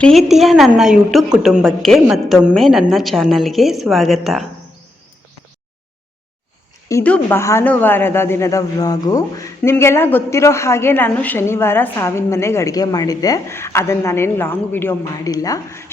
ಪ್ರೀತಿಯ ನನ್ನ ಯೂಟ್ಯೂಬ್ ಕುಟುಂಬಕ್ಕೆ ಮತ್ತೊಮ್ಮೆ ನನ್ನ ಚಾನಲ್ಗೆ ಸ್ವಾಗತ. ಇದು ಭಾನುವಾರದ ದಿನದ ವ್ಲಾಗು. ನಿಮಗೆಲ್ಲ ಗೊತ್ತಿರೋ ಹಾಗೆ ನಾನು ಶನಿವಾರ ಸಾವಿನ ಮನೆಗೆ ಅಡುಗೆ ಮಾಡಿದ್ದೆ. ಅದನ್ನು ನಾನೇನು ಲಾಂಗ್ ವಿಡಿಯೋ ಮಾಡಿಲ್ಲ.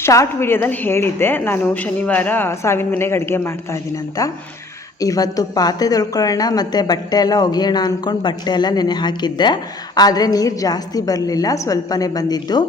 ಶಾರ್ಟ್ ವಿಡಿಯೋದಲ್ಲಿ ಹೇಳಿದ್ದೆ. ನಾನು ಶನಿವಾರ ಸಾವಿನ ಮನೆಗೆ ಅಡುಗೆ ಮಾಡ್ತಾ ಇದ್ದೀನಿ ಅಂತ. ಇವತ್ತು ಪಾತ್ರೆ ತೊಳ್ಕೊಳ್ಳೋಣ, ಮತ್ತು ಬಟ್ಟೆ ಎಲ್ಲ ಒಗೆಯೋಣ ಅಂದ್ಕೊಂಡು ಬಟ್ಟೆ ಎಲ್ಲ ನೆನೆ ಹಾಕಿದ್ದೆ. ಆದರೆ ನೀರು ಜಾಸ್ತಿ ಬರಲಿಲ್ಲ, ಸ್ವಲ್ಪನೇ ಬಂದಿದ್ದು.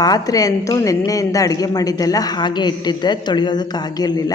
ಪಾತ್ರೆ ಅಂತೂ ನಿನ್ನೆಯಿಂದ ಅಡುಗೆ ಮಾಡಿದ್ದೆಲ್ಲ ಹಾಗೆ ಇಟ್ಟಿದ್ದೆ ತೊಳೆಯೋದಕ್ಕಾಗಿರಲಿಲ್ಲ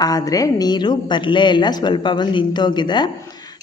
ಆದರೆ ನೀರು ಬರಲೇ ಇಲ್ಲ, ಸ್ವಲ್ಪ ಬಂದು ನಿಂತೋಗಿದೆ.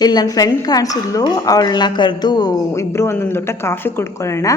ಇಲ್ಲಿ ನನ್ನ ಫ್ರೆಂಡ್ ಕಾಣಿಸಿದ್ಲು, ಅವಳನ್ನ ಕರೆದು ಇಬ್ಬರು ಒಂದೊಂದು ಲೋಟ ಕಾಫಿ ಕುಡ್ಕೊಳ್ಳೋಣ.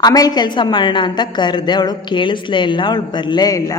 ಆಮೇಲೆ ಕೆಲಸ ಮಾಡೋಣ ಅಂತ ಕರೆದೆ, ಅವಳು ಕೇಳಿಸ್ಲೇ ಇಲ್ಲ, ಅವಳು ಬರಲೇ ಇಲ್ಲ.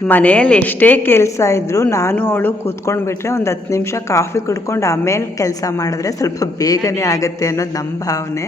ಮನೆಯಲ್ಲಿ ಎಷ್ಟೇ ಕೆಲಸ ಇದ್ದರೂ ನಾನು ಅವಳು ಕೂತ್ಕೊಂಡು ಬಿಟ್ಟರೆ ಒಂದು ಹತ್ತು ನಿಮಿಷ ಕಾಫಿ ಕುಡ್ಕೊಂಡು ಆಮೇಲೆ ಕೆಲಸ ಮಾಡಿದ್ರೆ ಸ್ವಲ್ಪ ಬೇಗನೆ ಆಗುತ್ತೆ ಅನ್ನೋದು ನಮ್ಮ ಭಾವನೆ.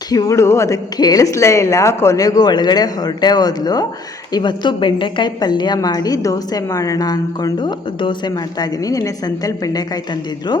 ಕಿವುಡು ಅದಕ್ಕೆ ಕೇಳಿಸ್ಲೇ ಇಲ್ಲ. ಕೊನೆಗೂ ಒಳಗಡೆ ಹೊರಟೆ ಹೋದ್ಲು. ಇವತ್ತು ಬೆಂಡೆಕಾಯಿ ಪಲ್ಯ ಮಾಡಿ ದೋಸೆ ಮಾಡೋಣ ಅಂದ್ಕೊಂಡು ದೋಸೆ ಮಾಡ್ತಾಯಿದ್ದೀನಿ ನಿನ್ನೆ ಸಂತೆಲಿ ಬೆಂಡೆಕಾಯಿ ತಂದಿದ್ರು.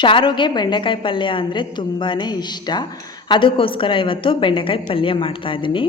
ಶಾರುಗೆ ಬೆಂಡೆಕಾಯಿ ಪಲ್ಯ ಅಂದರೆ ತುಂಬಾ ಇಷ್ಟ. ಅದಕ್ಕೋಸ್ಕರ ಇವತ್ತು ಬೆಂಡೆಕಾಯಿ ಪಲ್ಯ ಮಾಡ್ತಾಯಿದ್ದೀನಿ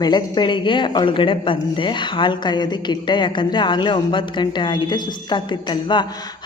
ಬೆಳಗ್ಗೆ ಬೆಳಿಗ್ಗೆ ಒಳಗಡೆ ಬಂದೆ. ಹಾಲು ಕಾಯೋದಕ್ಕಿಟ್ಟೆ ಯಾಕಂದರೆ ಆಗಲೇ ಒಂಬತ್ತು ಗಂಟೆ ಆಗಿದೆ. ಸುಸ್ತಾಗ್ತಿತ್ತಲ್ವ?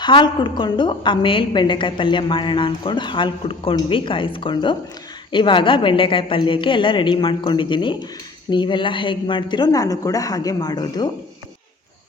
ಹಾಲು ಕುಡ್ಕೊಂಡು ಆಮೇಲೆ ಬೆಂಡೆಕಾಯಿ ಪಲ್ಯ ಮಾಡೋಣ ಅಂದ್ಕೊಂಡು ಹಾಲು ಕುಡ್ಕೊಂಡ್ವಿ, ಕಾಯಿಸ್ಕೊಂಡು. ಇವಾಗ ಬೆಂಡೆಕಾಯಿ ಪಲ್ಯಕ್ಕೆ ಎಲ್ಲ ರೆಡಿ ಮಾಡ್ಕೊಂಡಿದ್ದೀನಿ. ನೀವೆಲ್ಲ ಹೇಗೆ ಮಾಡ್ತೀರೋ ನಾನು ಕೂಡ ಹಾಗೆ ಮಾಡೋದು.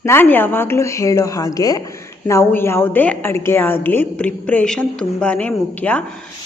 ನಾನು ಯಾವಾಗಲೂ ಹೇಳೋ ಹಾಗೆ ನಾವು ಯಾವುದೇ ಅಡುಗೆ ಆಗಲಿ ಪ್ರಿಪ್ರೇಷನ್ ತುಂಬಾ ಮುಖ್ಯ.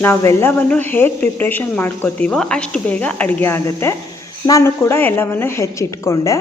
ನಾವೆಲ್ಲವನ್ನು ಹೇಗೆ ಪ್ರಿಪ್ರೇಷನ್ ಮಾಡ್ಕೋತೀವೋ ಅಷ್ಟು ಬೇಗ ಅಡುಗೆ ಆಗುತ್ತೆ. ನಾನು ಕೂಡ ಎಲ್ಲವನ್ನು ಹೆಚ್ಚಿಟ್ಕೊಂಡೆ.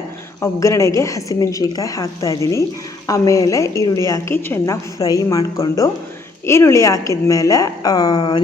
ಒಗ್ಗರಣೆಗೆ ಹಸಿಮೆಣ್ಸಿನ್ಕಾಯಿ ಹಾಕ್ತಾಯಿದ್ದೀನಿ ಆಮೇಲೆ ಈರುಳ್ಳಿ ಹಾಕಿ ಚೆನ್ನಾಗಿ ಫ್ರೈ ಮಾಡಿಕೊಂಡು, ಈರುಳ್ಳಿ ಹಾಕಿದ ಮೇಲೆ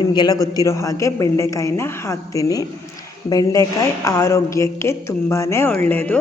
ನಿಮಗೆಲ್ಲ ಗೊತ್ತಿರೋ ಹಾಗೆ ಬೆಂಡೆಕಾಯಿನ ಹಾಕ್ತೀನಿ. ಬೆಂಡೆಕಾಯಿ ಆರೋಗ್ಯಕ್ಕೆ ತುಂಬಾ ಒಳ್ಳೆಯದು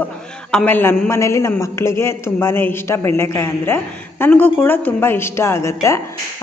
ಆಮೇಲೆ ನಮ್ಮ ಮನೇಲಿ ನಮ್ಮ ಮಕ್ಕಳಿಗೆ ತುಂಬಾ ಇಷ್ಟ ಬೆಂಡೆಕಾಯಿ ಅಂದರೆ ನನಗೂ ಕೂಡ ತುಂಬ ಇಷ್ಟ ಆಗುತ್ತೆ.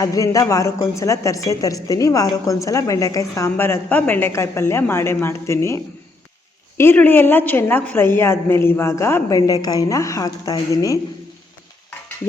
ಅದರಿಂದ ವಾರಕ್ಕೊಂದ್ಸಲ ತರಿಸೇ ತರಿಸ್ತೀನಿ. ವಾರಕ್ಕೊಂದ್ಸಲ ಬೆಂಡೆಕಾಯಿ ಸಾಂಬಾರು ಅಥವಾ ಬೆಂಡೆಕಾಯಿ ಪಲ್ಯ ಮಾಡೇ ಮಾಡ್ತೀನಿ. ಈರುಳ್ಳಿ ಎಲ್ಲ ಚೆನ್ನಾಗಿ ಫ್ರೈ ಆದಮೇಲೆ ಇವಾಗ ಬೆಂಡೆಕಾಯಿನ ಹಾಕ್ತಾಯಿದ್ದೀನಿ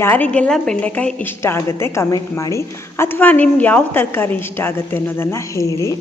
ಯಾರಿಗೆಲ್ಲ ಬೆಂಡೆಕಾಯಿ ಇಷ್ಟ ಆಗುತ್ತೆ ಕಮೆಂಟ್ ಮಾಡಿ. ಅಥವಾ ನಿಮ್ಗೆ ಯಾವ ತರಕಾರಿ ಇಷ್ಟ ಆಗುತ್ತೆ ಅನ್ನೋದನ್ನು ಹೇಳಿ.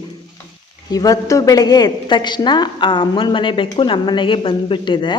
ಇವತ್ತು ಬೆಳಗ್ಗೆ ಎದ್ದ ತಕ್ಷಣ ಆ ಅಮ್ಮನ ಮನೆ ಬೆಕ್ಕು ನಮ್ಮ ಮನೆಗೆ ಬಂದ್ಬಿಟ್ಟಿದೆ.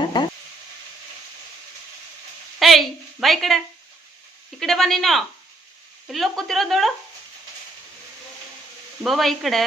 ಏಯ್ ಬಾ ಈ ಕಡೆ. ಈ ಕಡೆ ಬಾ ನೀನು. ಎಲ್ಲೋ ಕೂತಿರೋದು ನೋಡು. ಬಾ ಈ ಕಡೆ.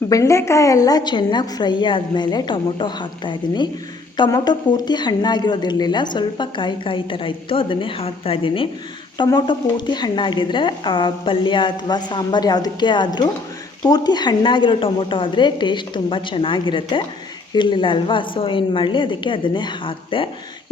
ಬೆಂಡೆಕಾಯಿ ಎಲ್ಲ ಚೆನ್ನಾಗಿ ಫ್ರೈ ಆದಮೇಲೆ ಟೊಮೊಟೊ ಹಾಕ್ತಾ ಇದ್ದೀನಿ. ಟೊಮೊಟೊ ಪೂರ್ತಿ ಹಣ್ಣಾಗಿರೋದಿರಲಿಲ್ಲ ಸ್ವಲ್ಪ ಕಾಯಿ ಕಾಯಿ ಥರ ಇತ್ತು ಅದನ್ನೇ ಹಾಕ್ತಾಯಿದ್ದೀನಿ ಟೊಮೊಟೊ ಪೂರ್ತಿ ಹಣ್ಣಾಗಿದ್ದರೆ ಪಲ್ಯ ಅಥವಾ ಸಾಂಬಾರು ಯಾವುದಕ್ಕೆ ಆದರೂ ಪೂರ್ತಿ ಹಣ್ಣಾಗಿರೋ ಟೊಮೊಟೊ ಆದರೆ ಟೇಸ್ಟ್ ತುಂಬ ಚೆನ್ನಾಗಿರುತ್ತೆ. ಇರಲಿಲ್ಲ ಅಲ್ವಾ? ಸೊ, ಏನು ಮಾಡಲಿ? ಅದಕ್ಕೆ ಅದನ್ನೇ ಹಾಕಿದೆ.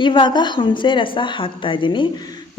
ಇವಾಗ ಹುಣಸೆ ರಸ ಹಾಕ್ತಾಯಿದ್ದೀನಿ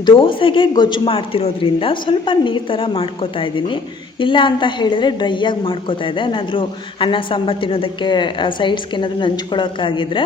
ದೋಸೆಗೆ ಗೊಜ್ಜು ಮಾಡ್ತಿರೋದ್ರಿಂದ ಸ್ವಲ್ಪ ನೀರು ಥರ ಮಾಡ್ಕೋತಾ ಇದ್ದೀನಿ. ಇಲ್ಲ ಅಂತ ಹೇಳಿದರೆ ಡ್ರೈಯಾಗಿ ಮಾಡ್ಕೋತಾ ಇದೆ ಏನಾದರೂ ಅನ್ನ, ಸಾಂಬಾರು ತಿನ್ನೋದಕ್ಕೆ ಸೈಡ್ಸ್ಗೆ ಏನಾದರೂ ನಂಚ್ಕೊಳ್ಳೋಕ್ಕಾಗಿದ್ರೆ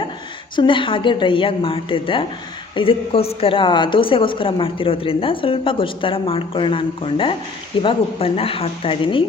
ಸುಮ್ಮನೆ ಹಾಗೆ ಡ್ರೈಯಾಗಿ ಮಾಡ್ತಿದ್ದೆ. ಇದಕ್ಕೋಸ್ಕರ, ದೋಸೆಗೋಸ್ಕರ ಮಾಡ್ತಿರೋದ್ರಿಂದ ಸ್ವಲ್ಪ ಗೊಜ್ಜು ಥರ ಮಾಡ್ಕೊಳ್ಳೋಣ ಅಂದ್ಕೊಂಡೆ ಇವಾಗ ಉಪ್ಪನ್ನು ಹಾಕ್ತಾಯಿದ್ದೀನಿ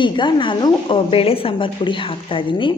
ಈಗ ನಾನು ಬೇಳೆ ಸಾಂಬಾರು ಪುಡಿ ಹಾಕ್ತಾಯಿದ್ದೀನಿ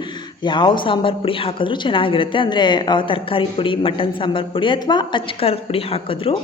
ಯಾವ ಸಾಂಬಾರು ಪುಡಿ ಹಾಕಿದ್ರೂ ಚೆನ್ನಾಗಿರುತ್ತೆ. ಅಂದರೆ ತರಕಾರಿ ಪುಡಿ, ಮಟನ್ ಸಾಂಬಾರು ಪುಡಿ ಅಥವಾ ಅಚ್ಕಾರದ ಪುಡಿ ಹಾಕಿದ್ರೂ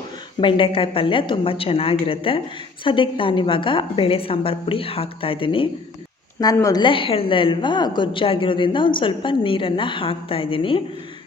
ಬೆಂಡೆಕಾಯಿ ಪಲ್ಯ ತುಂಬ ಚೆನ್ನಾಗಿರುತ್ತೆ. ಸದ್ಯಕ್ಕೆ ನಾನಿವಾಗ ಬೇಳೆ ಸಾಂಬಾರು ಪುಡಿ ಹಾಕ್ತಾಯಿದ್ದೀನಿ ನಾನು ಮೊದಲೇ ಹೇಳಿದೆ ಅಲ್ವಾ, ಗೊಜ್ಜಾಗಿರೋದ್ರಿಂದ ಒಂದು ಸ್ವಲ್ಪ ನೀರನ್ನು ಹಾಕ್ತಾಯಿದ್ದೀನಿ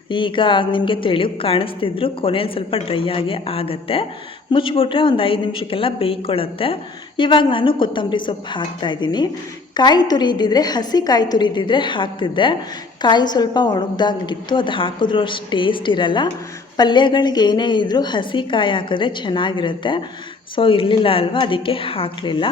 ಈಗ ನಿಮಗೆ ತಿಳಿ ಕಾಣಿಸ್ತಿದ್ರು ಕೊನೆಯಲ್ಲಿ ಸ್ವಲ್ಪ ಡ್ರೈ ಆಗಿ ಆಗುತ್ತೆ. ಮುಚ್ಚಿಬಿಟ್ರೆ ಒಂದು ಐದು ನಿಮಿಷಕ್ಕೆಲ್ಲ ಬೇಯ್ಕೊಳ್ಳುತ್ತೆ ಇವಾಗ ನಾನು ಕೊತ್ತಂಬರಿ ಸೊಪ್ಪು ಹಾಕ್ತಾಯಿದ್ದೀನಿ ಕಾಯಿ ತುರಿ ಇದ್ದಿದ್ರೆ, ಹಸಿ ಕಾಯಿ ತುರಿ ಇದ್ದಿದ್ರೆ ಹಾಕ್ತಿದ್ದೆ. ಕಾಯಿ ಸ್ವಲ್ಪ ಒಣಗ್ದಾಗಿತ್ತು ಅದು ಹಾಕಿದ್ರೂ ಅಷ್ಟು ಟೇಸ್ಟ್ ಇರಲ್ಲ. ಪಲ್ಯಗಳಿಗೆ ಏನೇ ಇದ್ದರೂ ಹಸಿ ಕಾಯಿ ಹಾಕಿದ್ರೆ ಚೆನ್ನಾಗಿರುತ್ತೆ. ಸೊ ಇರಲಿಲ್ಲ ಅಲ್ವಾ, ಅದಕ್ಕೆ ಹಾಕಲಿಲ್ಲ.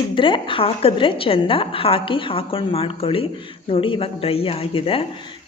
ಇದ್ದರೆ ಹಾಕಿದ್ರೆ ಚೆಂದ, ಹಾಕಿ ಹಾಕೊಂಡು ಮಾಡ್ಕೊಳ್ಳಿ. ನೋಡಿ, ಇವಾಗ ಡ್ರೈ ಆಗಿದೆ.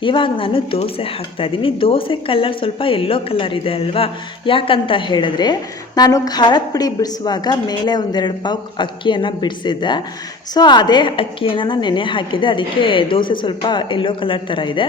ಇವಾಗ ನಾನು ದೋಸೆ ಹಾಕ್ತಾಯಿದ್ದೀನಿ ದೋಸೆ ಕಲರ್ ಸ್ವಲ್ಪ ಎಲ್ಲೋ ಕಲರ್ ಇದೆ ಅಲ್ವಾ? ಯಾಕಂತ ಹೇಳಿದ್ರೆ, ನಾನು ಖಾರದ ಪುಡಿ ಬಿಡಿಸುವಾಗ ಮೇಲೆ ಒಂದೆರಡು ಪಾವು ಅಕ್ಕಿಯನ್ನು ಬಿಡಿಸಿದ್ದೆ. ಸೊ ಅದೇ ಅಕ್ಕಿಯನ್ನು ನೆನೆ ಹಾಕಿದೆ ಅದಕ್ಕೆ ದೋಸೆ ಸ್ವಲ್ಪ ಎಲ್ಲೋ ಕಲರ್ ಥರ ಇದೆ.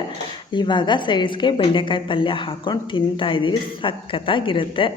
ಇವಾಗ ಸೈಡ್ಸ್ಗೆ ಬೆಂಡೆಕಾಯಿ ಪಲ್ಯ ಹಾಕ್ಕೊಂಡು ತಿಂತಾಯಿದ್ದೀವಿ ಸಖತ್ತಾಗಿರುತ್ತೆ.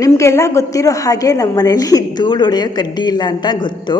ನಿಮಗೆಲ್ಲ ಗೊತ್ತಿರೋ ಹಾಗೆ ನಮ್ಮ ಮನೇಲಿ ಧೂಳು ಹೊಡೆಯೋ ಕಡ್ಡಿ ಇಲ್ಲ ಅಂತ ಗೊತ್ತು.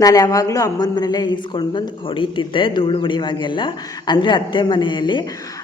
ನಾನು ಯಾವಾಗಲೂ ಅಮ್ಮನ ಮನೇಲೇ ಈಸ್ಕೊಂಡು ಬಂದು ಹೊಡಿತಿದ್ದೆ, ಧೂಳು ಹೊಡೆಯುವಾಗೆಲ್ಲ. ಅಂದರೆ ಅತ್ತೆ ಮನೆಯಲ್ಲಿ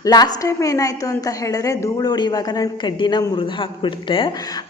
ಲಾಸ್ಟ್ ಟೈಮ್ ಏನಾಯಿತು ಅಂತ ಹೇಳಿದ್ರೆ ಧೂಳು ಹೊಡಿಯುವಾಗ ನಾನು ಕಡ್ಡಿನ ಮುರಿದು ಹಾಕ್ಬಿಡ್ತೆ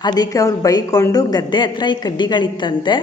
ಅದಕ್ಕೆ ಅವ್ರು ಬೈಕೊಂಡು ಗದ್ದೆ ಹತ್ರ ಈ ಕಡ್ಡಿಗಳಿತ್ತಂತೆ.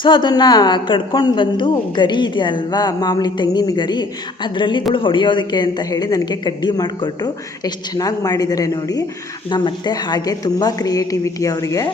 ಸೊ ಅದನ್ನು ಕಡ್ಕೊಂಡು ಬಂದು ಗರಿ ಇದೆಯಲ್ವಾ, ಮಾಮೂಲಿ ತೆಂಗಿನ ಗರಿ, ಅದರಲ್ಲಿ ಧೂಳು ಹೊಡೆಯೋದಕ್ಕೆ ಅಂತ ಹೇಳಿ ನನಗೆ ಕಡ್ಡಿ ಮಾಡಿಕೊಟ್ರು. ಎಷ್ಟು ಚೆನ್ನಾಗಿ ಮಾಡಿದ್ದಾರೆ ನೋಡಿ. ನಮ್ಮತ್ತೆ ಹಾಗೆ ತುಂಬ ಕ್ರಿಯೇಟಿವಿಟಿ ಅವರಿಗೆ.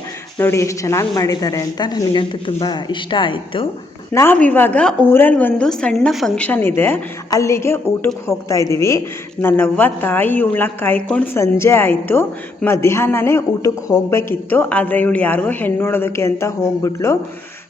ನೋಡಿ ಎಷ್ಟು ಚೆನ್ನಾಗಿ ಮಾಡಿದ್ದಾರೆ ಅಂತ ನನಗಂತೂ ತುಂಬ ಇಷ್ಟ ಆಯಿತು. ನಾವಿವಾಗ ಊರಲ್ಲಿ ಒಂದು ಸಣ್ಣ ಫಂಕ್ಷನ್ ಇದೆ. ಅಲ್ಲಿಗೆ ಊಟಕ್ಕೆ ಹೋಗ್ತಾ ಇದ್ದೀವಿ ನನ್ನವ್ವ ತಾಯಿ ಇವಳನ್ನ ಕಾಯ್ಕೊಂಡು ಸಂಜೆ ಆಯಿತು. ಮಧ್ಯಾಹ್ನನೇ ಊಟಕ್ಕೆ ಹೋಗಬೇಕಿತ್ತು. ಆದರೆ ಇವಳು ಯಾರಿಗೋ ಹೆಣ್ಣು ನೋಡೋದಕ್ಕೆ ಅಂತ ಹೋಗ್ಬಿಟ್ಲು.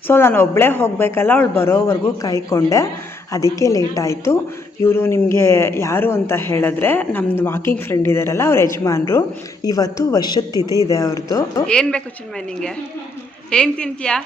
ಸೊ ನಾನು ಒಬ್ಬಳೇ ಹೋಗಬೇಕಲ್ಲ, ಅವಳು ಬರೋವರೆಗೂ ಕಾಯ್ಕೊಂಡೆ. ಅದಕ್ಕೆ ಲೇಟ್ ಆಯಿತು. ಇವರು ನಿಮಗೆ ಯಾರು ಅಂತ ಹೇಳಿದ್ರೆ ನಮ್ಮ ವಾಕಿಂಗ್ ಫ್ರೆಂಡ್ ಇದ್ದಾರಲ್ಲ ಅವ್ರ ಯಜಮಾನ್ರು, ಇವತ್ತು ವರ್ಷದ ತಿಥಿ ಇದೆ ಅವ್ರದ್ದು ಏನು ಬೇಕು ಚಿನ್ಮಯ್ ನಿಮಗೆ ಏನು ತಿಂತೀಯಾ?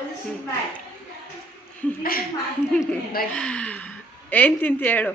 ಏನು ತಿಂತೀಯ ಹೇಳು.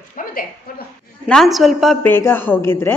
ನಾನು ಸ್ವಲ್ಪ ಬೇಗ ಹೋಗಿದ್ರೆ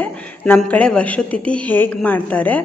ನಮ್ಮ ಕಡೆ ವರ್ಷತಿಥಿ ಹೇಗೆ ಮಾಡ್ತಾರೆ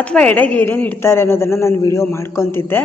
ಅಥವಾ ಎಡೆಗೆ ಏನೇನು ಇಡ್ತಾರೆ ಅನ್ನೋದನ್ನು ನಾನು ವಿಡಿಯೋ ಮಾಡ್ಕೊತಿದ್ದೆ.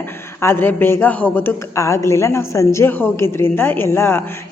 ಆದರೆ ಬೇಗ ಹೋಗೋದಕ್ಕೆ ಆಗಲಿಲ್ಲ. ನಾವು ಸಂಜೆ ಹೋಗಿದ್ರಿಂದ ಎಲ್ಲ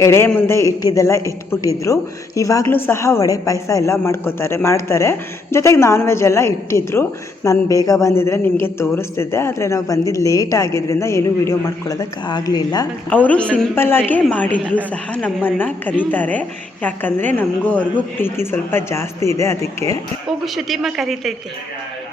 ಎಡೆ ಮುಂದೆ ಇಟ್ಟಿದ್ದೆಲ್ಲ ಎತ್ಬಿಟ್ಟಿದ್ರು. ಇವಾಗಲೂ ಸಹ ವಡೆ ಪಾಯಸ ಎಲ್ಲ ಮಾಡ್ಕೋತಾರೆ, ಮಾಡ್ತಾರೆ. ಜೊತೆಗೆ ನಾನ್ ವೆಜ್ ಎಲ್ಲ ಇಟ್ಟಿದ್ರು. ನಾನು ಬೇಗ ಬಂದಿದ್ರೆ ನಿಮಗೆ ತೋರಿಸ್ತಿದ್ದೆ. ಆದರೆ ನಾವು ಬಂದಿದ್ದು ಲೇಟ್ ಆಗಿದ್ದರಿಂದ ಏನೂ ವಿಡಿಯೋ ಮಾಡ್ಕೊಳ್ಳೋದಕ್ಕೆ ಆಗಲಿಲ್ಲ. ಅವರು ಸಿಂಪಲ್ಲಾಗೇ ಮಾಡಿದ್ರು ಸಹ ನಮ್ಮನ್ನು ಕರೀತಾರೆ. ಯಾಕಂದರೆ ನಮಗೂ ಅವ್ರಿಗೂ ಪ್ರೀತಿ ಸ್ವಲ್ಪ ಜಾಸ್ತಿ ಇದೆ ಅದಕ್ಕೆ. ಹೋಗು ಶುತಿಮ್ಮ ಕರಿತೈತೆ.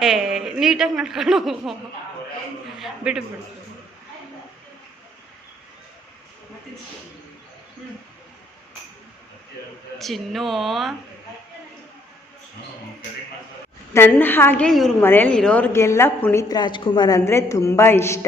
ಏ, ನೀಟಾಗಿ ನಡ್ಕೊಂಡು ಬಿಡು ಬಿಡು. ಚಿನ್ನು. ನನ್ನ ಹಾಗೆ ಇವ್ರ ಮನೇಲಿ ಇರೋರಿಗೆಲ್ಲ ಪುನೀತ್ ರಾಜ್ಕುಮಾರ್ ಅಂದರೆ ತುಂಬ ಇಷ್ಟ.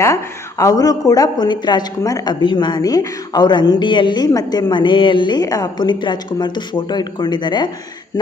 ಅವರು ಕೂಡ ಪುನೀತ್ ರಾಜ್ಕುಮಾರ್ ಅಭಿಮಾನಿ. ಅವ್ರ ಅಂಗಡಿಯಲ್ಲಿ ಮತ್ತು ಮನೆಯಲ್ಲಿ ಪುನೀತ್ ರಾಜ್ಕುಮಾರ್ದು ಫೋಟೋ ಇಟ್ಕೊಂಡಿದ್ದಾರೆ.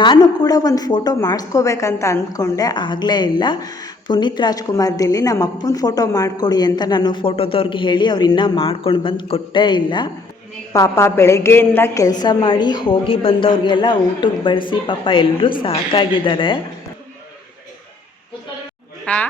ನಾನು ಕೂಡ ಒಂದು ಫೋಟೋ ಮಾಡಿಸ್ಕೋಬೇಕಂತ ಅಂದ್ಕೊಂಡೆ ಆಗಲೇ ಇಲ್ಲ. ಪುನೀತ್ ರಾಜ್ಕುಮಾರ್ದಲ್ಲಿ ನಮ್ಮ ಅಪ್ಪನ ಫೋಟೋ ಮಾಡಿಕೊಡಿ ಅಂತ ನಾನು ಫೋಟೋದವ್ರಿಗೆ ಹೇಳಿ ಅವ್ರು ಇನ್ನೂ ಮಾಡ್ಕೊಂಡು ಬಂದು ಕೊಟ್ಟೇ ಇಲ್ಲ. ಪಾಪ ಬೆಳಗ್ಗೆಯಿಂದ ಕೆಲಸ ಮಾಡಿ ಹೋಗಿ ಬಂದವ್ರಿಗೆಲ್ಲ ಊಟಕ್ಕೆ ಬಳಸಿ ಪಾಪ ಎಲ್ಲರೂ ಸಾಕಾಗಿದ್ದಾರೆ. ಹಾ?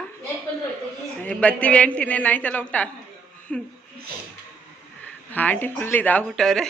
ಬರ್ತೀವಿ ನೇನು ಆಯ್ತಲ್ಲ ಊಟ? ಆಂಟಿ ಫುಲ್ ಇದಾಗ್ಬಿಟ್ಟವ್ರೆ.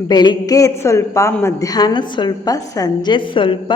ಬೆಳಿಗ್ಗೆ ಸ್ವಲ್ಪ ಮಧ್ಯಾಹ್ನ ಸ್ವಲ್ಪ ಸಂಜೆ ಸ್ವಲ್ಪ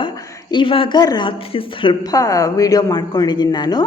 ಇವಾಗ ರಾತ್ರಿ ಸ್ವಲ್ಪ ವೀಡಿಯೋ ಮಾಡ್ಕೊಂಡಿದ್ದೀನಿ ನಾನು.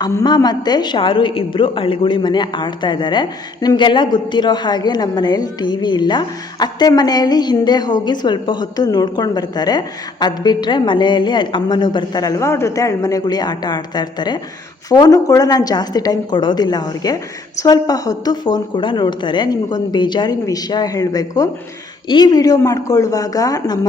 ಅಮ್ಮ ಮತ್ತು ಶಾರು ಇಬ್ಬರು ಅಳಿಗುಳಿ ಮನೆ ಆಡ್ತಾ ಇದ್ದಾರೆ ನಿಮಗೆಲ್ಲ ಗೊತ್ತಿರೋ ಹಾಗೆ ನಮ್ಮ ಮನೆಯಲ್ಲಿ ಟಿ ವಿ ಇಲ್ಲ. ಅತ್ತೆ ಮನೆಯಲ್ಲಿ ಹಿಂದೆ ಹೋಗಿ ಸ್ವಲ್ಪ ಹೊತ್ತು ನೋಡ್ಕೊಂಡು ಬರ್ತಾರೆ. ಅದು ಬಿಟ್ಟರೆ ಮನೆಯಲ್ಲಿ ಅಮ್ಮನೂ ಬರ್ತಾರಲ್ವ? ಅವ್ರ ಜೊತೆ ಅಳ್ಮನೆಗುಳಿ ಆಟ ಆಡ್ತಾ ಇರ್ತಾರೆ. ಫೋನು ಕೂಡ ನಾನು ಜಾಸ್ತಿ ಟೈಮ್ ಕೊಡೋದಿಲ್ಲ ಅವ್ರಿಗೆ. ಸ್ವಲ್ಪ ಹೊತ್ತು ಫೋನ್ ಕೂಡ ನೋಡ್ತಾರೆ. ನಿಮಗೊಂದು ಬೇಜಾರಿನ ವಿಷಯ ಹೇಳಬೇಕು. ಈ ವಿಡಿಯೋ ಮಾಡ್ಕೊಳ್ಳುವಾಗ ನಮ್ಮ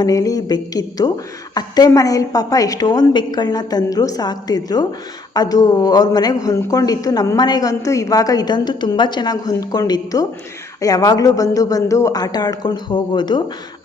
ಮನೇಲಿ ಬೆಕ್ಕಿತ್ತು. ಅತ್ತೆ ಮನೆಯಲ್ಲಿ ಪಾಪ ಎಷ್ಟೊಂದು ಬೆಕ್ಕಳನ್ನ ತಂದರು, ಸಾಕ್ತಿದ್ರು. ಅದು ಅವ್ರ ಮನೆಗೆ ಹೊಂದ್ಕೊಂಡಿತ್ತು. ನಮ್ಮ ಮನೆಗಂತೂ ಇವಾಗ ಇದಂತೂ ತುಂಬ ಚೆನ್ನಾಗಿ ಹೊಂದ್ಕೊಂಡಿತ್ತು. ಯಾವಾಗಲೂ ಬಂದು ಬಂದು ಆಟ ಆಡ್ಕೊಂಡು ಹೋಗೋದು.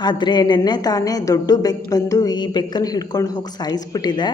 ಆದರೆ ನೆನ್ನೆ ತಾನೇ ದೊಡ್ಡ ಬೆಕ್ಕು ಬಂದು ಈ ಬೆಕ್ಕನ್ನು ಹಿಡ್ಕೊಂಡು ಹೋಗಿ ಸಾಯಿಸ್ಬಿಟ್ಟಿದೆ.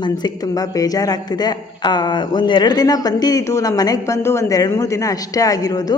ಮನ್ಸಿಗೆ ತುಂಬ ಬೇಜಾರಾಗ್ತಿದೆ. ಒಂದೆರಡು ದಿನ ಬಂದಿದ್ದು ನಮ್ಮ ಮನೆಗೆ ಬಂದು ಒಂದೆರಡು ಎರಡು ಮೂರು ದಿನ ಅಷ್ಟೇ ಆಗಿರೋದು.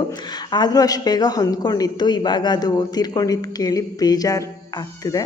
ಆದರೂ ಅಷ್ಟು ಬೇಗ ಹೊಂದ್ಕೊಂಡಿತ್ತು. ಇವಾಗ ಅದು ತೀರ್ಕೊಂಡಿದ್ದು ಕೇಳಿ ಬೇಜಾರು ಆಗ್ತಿದೆ.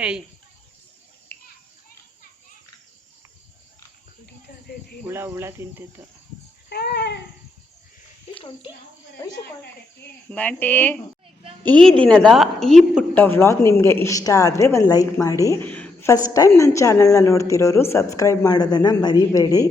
ಏಯ್. ಹುಳ ಹುಳ ತಿಂತಿತ್ತು. ಬಾಂಟಿ. ಈ ದಿನದ ಈ ಪುಟ್ಟ ವ್ಲಾಗ್ ನಿಮಗೆ ಇಷ್ಟ ಆದರೆ ಒಂದು ಲೈಕ್ ಮಾಡಿ. ಫಸ್ಟ್ ಟೈಮ್ ನನ್ನ ಚಾನಲ್ನ ನೋಡ್ತಿರೋರು ಸಬ್ಸ್ಕ್ರೈಬ್ ಮಾಡೋದನ್ನು ಮರಿಬೇಡಿ.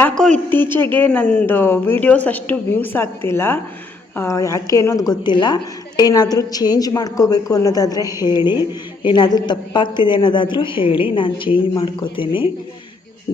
ಯಾಕೋ ಇತ್ತೀಚೆಗೆ ನನ್ನದು ವೀಡಿಯೋಸ್ ಅಷ್ಟು ವ್ಯೂಸ್ ಆಗ್ತಿಲ್ಲ. ಯಾಕೆ ಅನ್ನೋದು ಗೊತ್ತಿಲ್ಲ. ಏನಾದರೂ ಚೇಂಜ್ ಮಾಡ್ಕೋಬೇಕು ಅನ್ನೋದಾದರೆ ಹೇಳಿ. ಏನಾದರೂ ತಪ್ಪಾಗ್ತಿದೆ ಅನ್ನೋದಾದರೂ ಹೇಳಿ, ನಾನು ಚೇಂಜ್ ಮಾಡ್ಕೋತೀನಿ.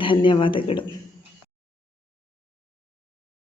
ಧನ್ಯವಾದಗಳು.